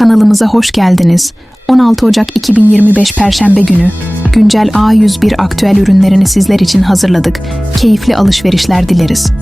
Kanalımıza hoş geldiniz. 16 Ocak 2025 Perşembe günü güncel A101 aktüel ürünlerini sizler için hazırladık. Keyifli alışverişler dileriz.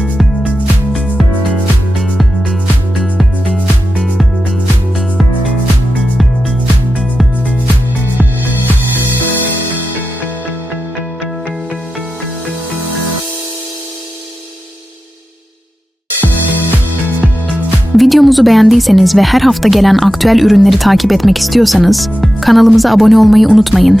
Videomuzu beğendiyseniz ve her hafta gelen aktüel ürünleri takip etmek istiyorsanız kanalımıza abone olmayı unutmayın.